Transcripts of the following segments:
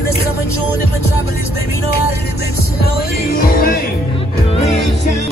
in the summer, June, in metropolis, baby, know how to live that shit.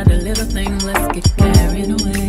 A little thing, let's get carried away.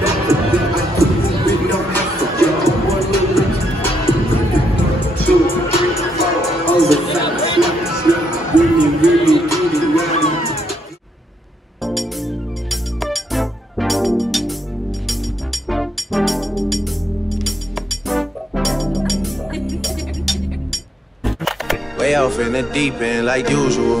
Way off in the deep end, like usual.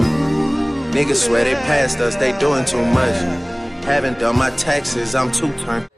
Niggas swear they passed us, they doing too much. Haven't done my taxes, I'm too turned.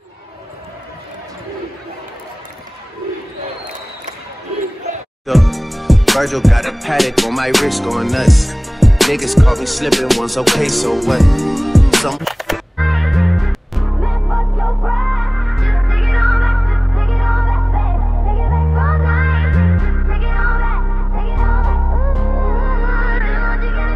Virgil got a paddock on my wrist going nuts. Niggas caught me slipping once, okay, so what? Some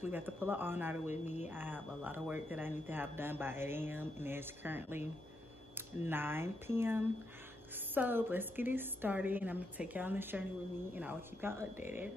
basically got to pull an all-nighter with me. I have a lot of work that I need to have done by 8 a.m. and it's currently 9 p.m. So let's get it started and I'm gonna take y'all on this journey with me and I will keep y'all updated.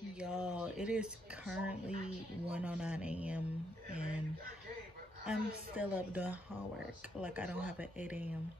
Y'all, it is currently 1.09 a.m. and I'm still up doing homework. Like I don't have an 8 a.m.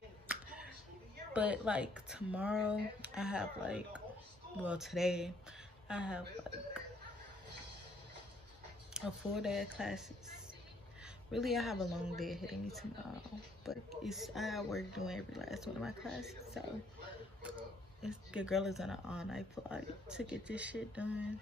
But like tomorrow, I have like, well today, I have like a full day of classes. Really, I have a long day of me tomorrow. But it's I work doing every last one of my classes, so your girl is on an all-night flight to get this shit done.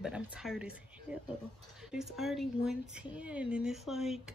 But I'm tired as hell. It's already 110 and it's like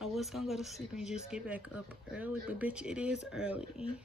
I was gonna go to sleep and just get back up early, but bitch, it is early.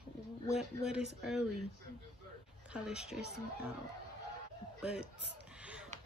What what is early? Probably stressing out. But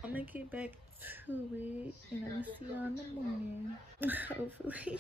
I'm gonna get back to it and I'll see y'all in the morning. Hopefully.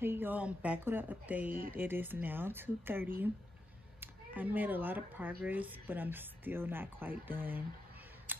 Hey y'all, I'm back with an update. It is now 2.30. I made a lot of progress, but I'm still not quite done.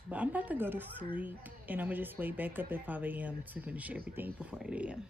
But I'm about to go to sleep and I'm gonna just wake back up at 5 a.m. to finish everything before 8 a.m.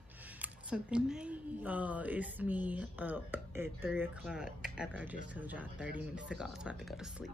So good night. Y'all, it's me up at 3 o'clock after I just told y'all 30 minutes ago I was about to go to sleep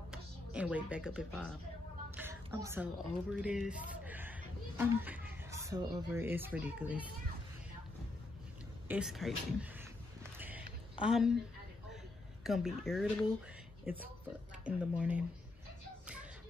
and wake back up at 5. I'm so over this. I'm so over it. It's ridiculous. It's crazy. I'm gonna be irritable It's fuck in the morning.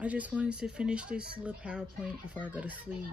I just wanted to finish this little PowerPoint before I go to sleep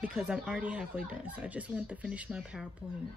because I'm already halfway done. So I just want to finish my PowerPoint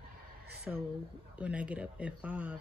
so when I get up at five,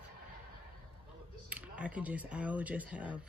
I can just, I will just have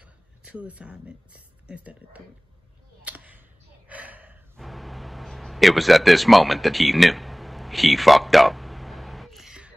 two assignments instead of three. It was at this moment that he knew. He fucked up.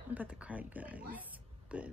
I'm about to cry, you guys. But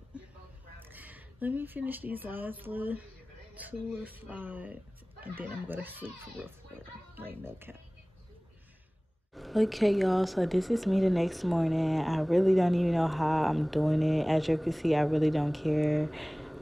let me finish these last little two little slides and then I'm gonna sleep for real, for real. Like no cap. Okay, y'all, so this is me the next morning. I really don't even know how I'm doing it. As you can see, I really don't care.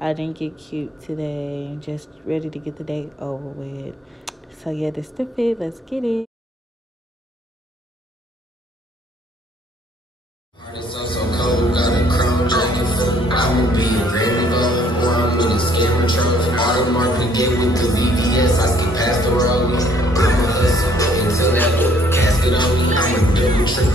I didn't get cute today. Just ready to get the day over with. So yeah, this is the fit. Let's get it.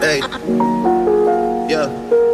Hey, yeah.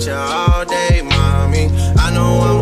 about you all day, mommy. I know I'm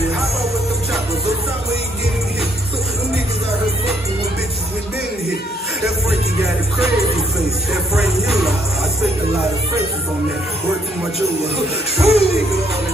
it. Hop out with them choppers. Up top, we ain't getting hit. So them niggas out here fucking with bitches we been hit. That Frankie got a crazy face. That Frank Hill, I, sent a lot of faces on that. Work too much over. True nigga on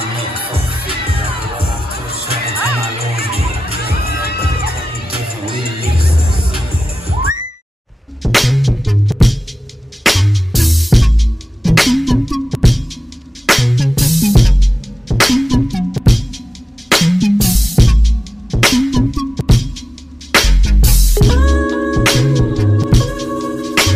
I'm not my lord, oh,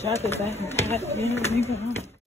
Chocolate back and hot. You know, leave.